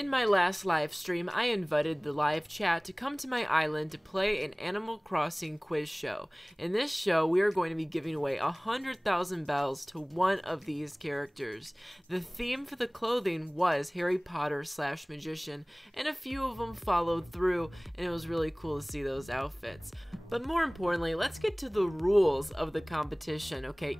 In my last live stream, I invited the live chat to come to my island to play an Animal Crossing quiz show. In this show, we are going to be giving away a 100,000 bells to one of these characters. The theme for the clothing was Harry Potter slash magician, and a few of them followed through, and it was really cool to see those outfits. But more importantly, let's get to the rules of the competition, okay?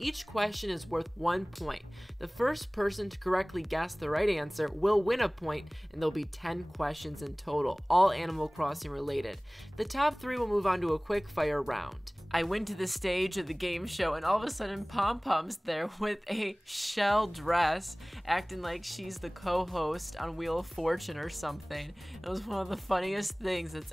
Each question is worth one point. The first person to correctly guess the right answer will win a point and there'll be 10 questions in total, all Animal Crossing related. The top three will move on to a quick fire round. I went to the stage of the game show and all of a sudden Pom Pom's there with a shell dress, acting like she's the co-host on Wheel of Fortune or something. It was one of the funniest things that's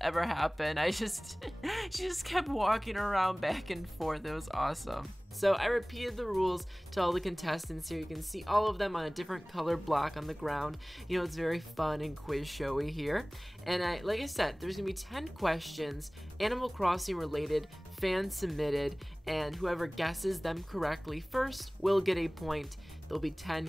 ever happened. I just, she just kept walking around back and forth. It was awesome. So I repeated the rules to all the contestants here. You can see all of them on a different color block on the ground. You know, it's very fun and quiz showy here. And I, like I said, there's gonna be 10 questions, Animal Crossing related, fan submitted, and whoever guesses them correctly first will get a point. There'll be 10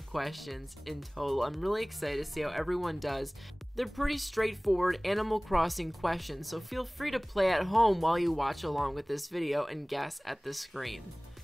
questions in total. I'm really excited to see how everyone does. They're pretty straightforward Animal Crossing questions, so feel free to play at home while you watch along with this video and guess at the screen.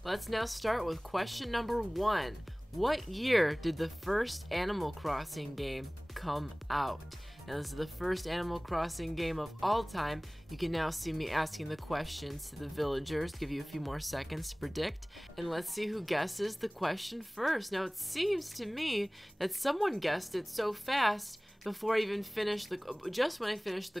Let's now start with question number one. What year did the first Animal Crossing game come out? Now this is the first Animal Crossing game of all time. You can now see me asking the questions to the villagers, give you a few more seconds to predict, and let's see who guesses the question first. Now it seems to me that someone guessed it so fast before I even finished the, just when I finished the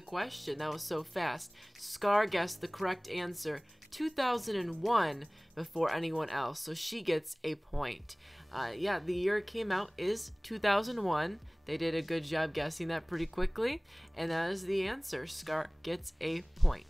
question, that was so fast. Scar guessed the correct answer, 2001 before anyone else, so she gets a point. Uh, yeah, the year it came out is 2001. They did a good job guessing that pretty quickly, and that is the answer. Scar gets a point.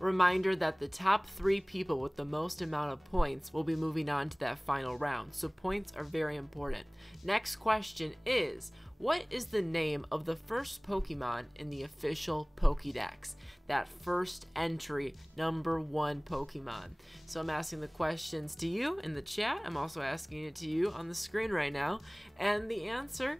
Reminder that the top three people with the most amount of points will be moving on to that final round, so points are very important. Next question is, what is the name of the first Pokemon in the official Pokédex? That first entry, number one Pokemon. So I'm asking the questions to you in the chat. I'm also asking it to you on the screen right now. And the answer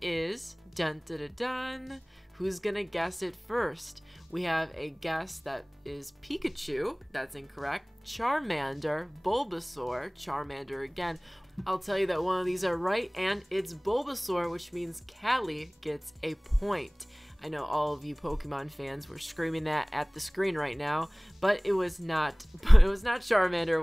is dun dun dun dun. Who's gonna guess it first? We have a guess that is Pikachu. That's incorrect. Charmander, Bulbasaur, Charmander again. I'll tell you that one of these are right, and it's Bulbasaur, which means Callie gets a point. I know all of you Pokemon fans were screaming that at the screen right now, but it was not. It was not Charmander. It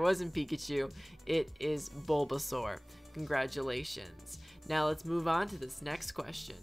wasn't Pikachu. It is Bulbasaur. Congratulations. Now let's move on to this next question.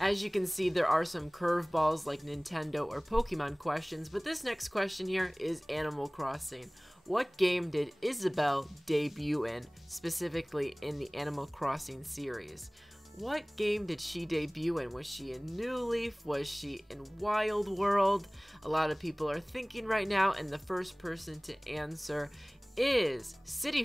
As you can see, there are some curveballs like Nintendo or Pokemon questions, but this next question here is Animal Crossing. What game did Isabelle debut in, specifically in the Animal Crossing series? What game did she debut in? Was she in New Leaf? Was she in Wild World? A lot of people are thinking right now, and the first person to answer is City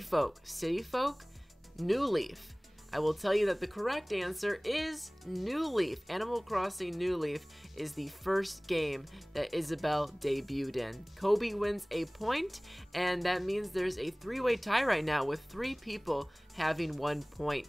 Folk. City Folk? New Leaf. I will tell you that the correct answer is New Leaf. Animal Crossing New Leaf is the first game that Isabelle debuted in. Kobe wins a point, and that means there's a three-way tie right now with three people having one point.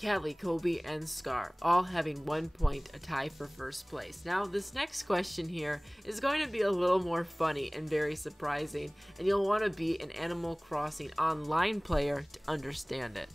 Callie, Kobe, and Scar, all having one point, a tie for first place. Now, this next question here is going to be a little more funny and very surprising, and you'll want to be an Animal Crossing online player to understand it.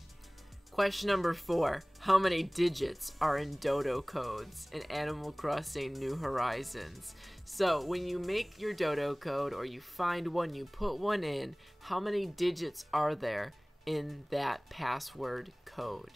Question number four. How many digits are in dodo codes in Animal Crossing New Horizons? So when you make your dodo code or you find one, you put one in, how many digits are there in that password code?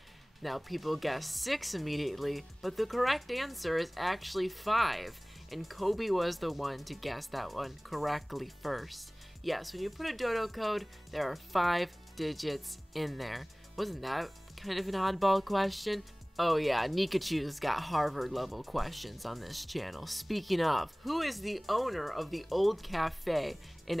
Now people guess six immediately, but the correct answer is actually five. And Kobe was the one to guess that one correctly first. Yes, when you put a dodo code, there are five digits in there. Wasn't that kind of an oddball question? Oh yeah, Nikachu's got Harvard level questions on this channel. Speaking of, who is the owner of the old cafe in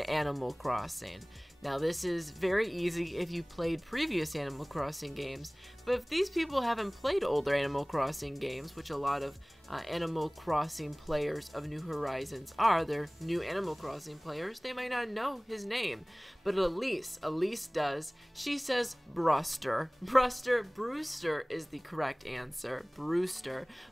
Animal Crossing? Now, this is very easy if you played previous Animal Crossing games, but if these people haven't played older Animal Crossing games, which a lot of uh, Animal Crossing players of New Horizons are, they're new Animal Crossing players, they might not know his name. But Elise, Elise does. She says Bruster. Bruster, Brewster is the correct answer. Brewster.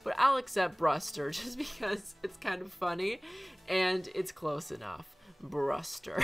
But I'll accept Bruster just because it's kind of funny and it's close enough. Bruster.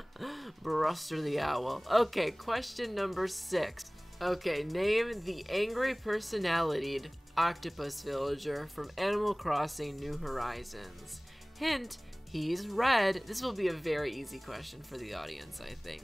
Bruster the Owl. Okay, question number six. Okay, name the angry personality octopus villager from Animal Crossing New Horizons. Hint, he's red. This will be a very easy question for the audience, I think.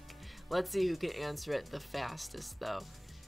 Let's see who can answer it the fastest, though.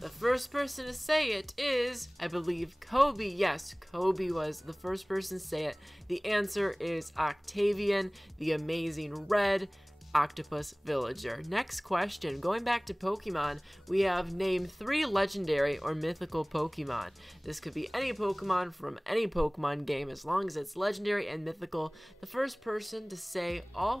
The first person to say it is, I believe, Kobe. Yes, Kobe was the first person to say it. The answer is Octavian, the amazing red octopus villager. Next question. Going back to Pokemon, we have name three legendary or mythical Pokemon. This could be any Pokemon from any Pokemon game as long as it's legendary and mythical. The first person to say all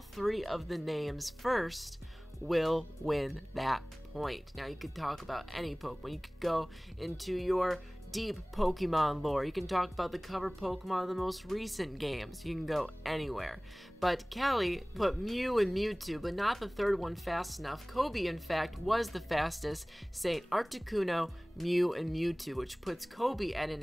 three of the names first will win that point. Now, you could talk about any Pokemon. You could go into your deep Pokemon lore. You can talk about the cover Pokemon of the most recent games. You can go anywhere. But Kelly put Mew and Mewtwo, but not the third one fast enough. Kobe, in fact, was the fastest, saying Articuno, Mew, and Mewtwo, which puts Kobe at an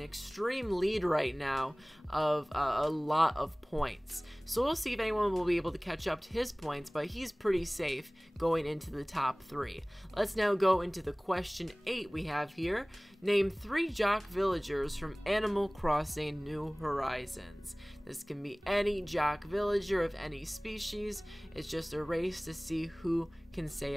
extreme lead right now of uh, a lot of points. So we'll see if anyone will be able to catch up to his points, but he's pretty safe going into the top three. Let's now go into the question eight we have here. Name three jock villagers from Animal Crossing New Horizons. This can be any jock villager of any species. It's just a race to see who can say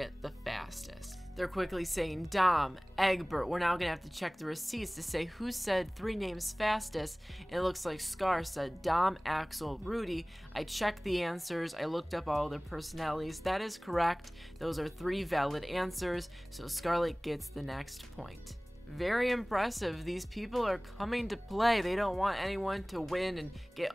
it the fastest. They're quickly saying Dom, Egbert. We're now going to have to check the receipts to say who said three names fastest. And it looks like Scar said Dom, Axel, Rudy. I checked the answers. I looked up all their personalities. That is correct. Those are three valid answers. So Scarlet gets the next point very impressive. These people are coming to play. They don't want anyone to win and get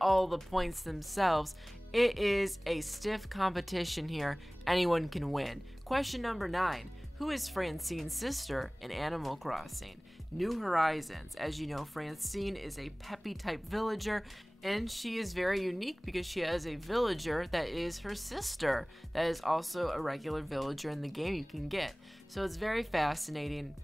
all the points themselves. It is a stiff competition here. Anyone can win. Question number nine. Who is Francine's sister in Animal Crossing? New Horizons. As you know, Francine is a peppy type villager and she is very unique because she has a villager that is her sister that is also a regular villager in the game you can get. So it's very fascinating,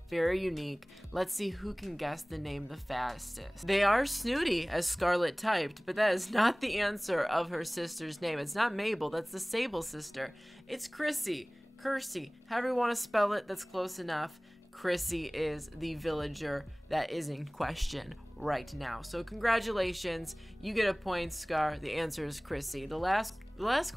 very unique. Let's see who can guess the name the fastest. They are snooty as Scarlet typed, but that is not the answer of her sister's name. It's not Mabel, that's the Sable sister. It's Chrissy, Kirsty, however you want to spell it, that's close enough. Chrissy is the villager that is in question right now. So congratulations, you get a point, Scar. The answer is Chrissy. The last the last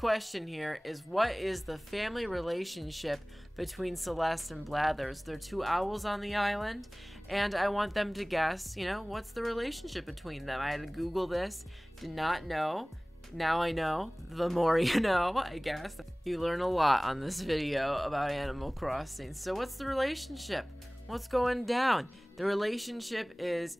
question here is what is the family relationship between Celeste and Blathers? They're two owls on the island, and I want them to guess, you know, what's the relationship between them? I had to Google this, did not know. Now I know. The more you know, I guess. You learn a lot on this video about Animal Crossing. So what's the relationship? What's going down? The relationship is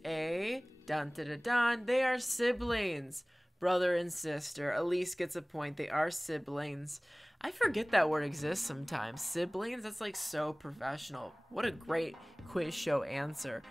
a dun da da dun. They are siblings, brother and sister. Elise gets a point. They are siblings. I forget that word exists sometimes. Siblings. That's like so professional. What a great quiz show answer.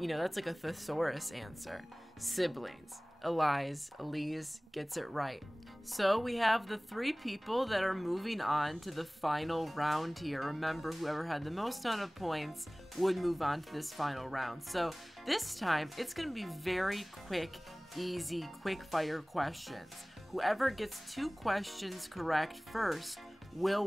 You know, that's like a thesaurus answer. Siblings. Elise, Elise gets it right. So we have the three people that are moving on to the final round here. Remember, whoever had the most amount of points would move on to this final round. So this time, it's going to be very quick, easy, quick fire questions. Whoever gets two questions correct first will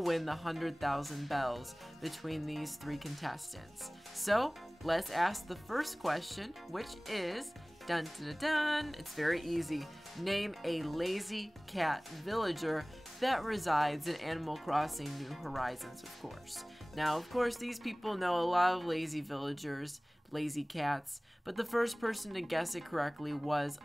win the 100,000 bells between these three contestants. So let's ask the first question, which is Dun dun dun! It's very easy. Name a lazy cat villager that resides in Animal Crossing New Horizons, of course. Now, of course, these people know a lot of lazy villagers, lazy cats, but the first person to guess it correctly was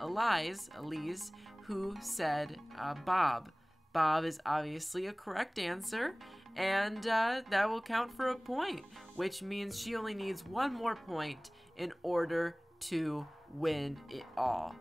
Elise, Elise, who said uh, Bob. Bob is obviously a correct answer, and uh, that will count for a point, which means she only needs one more point in order to win it all.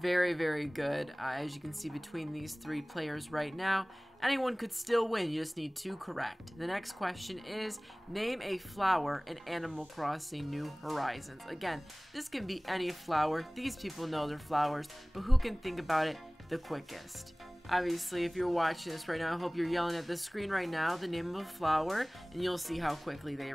Very, very good. Uh, as you can see between these three players right now, anyone could still win. You just need two correct. The next question is name a flower in Animal Crossing New Horizons. Again, this can be any flower. These people know their flowers, but who can think about it the quickest? Obviously, if you're watching this right now, I hope you're yelling at the screen right now the name of a flower, and you'll see how quickly they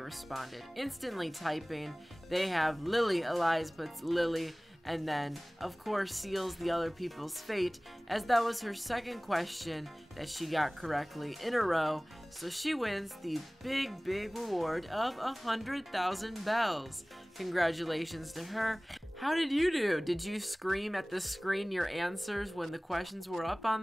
responded. Instantly typing, they have Lily. Elise puts Lily and then, of course, seals the other people's fate, as that was her second question that she got correctly in a row, so she wins the big, big reward of a 100,000 bells. Congratulations to her. How did you do? Did you scream at the screen your answers when the questions were up on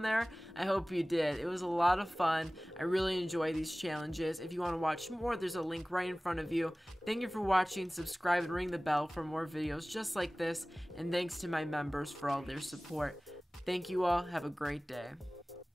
there? I hope you did. It was a lot of fun. I really enjoy these challenges. If you want to watch more, there's a link right in front of you. Thank you for watching. Subscribe and ring the bell for more videos just like this. And thanks to my members for all their support. Thank you all. Have a great day.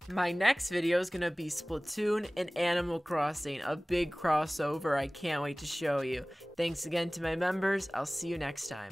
My next video is going to be Splatoon and Animal Crossing, a big crossover I can't wait to show you. Thanks again to my members. I'll see you next time.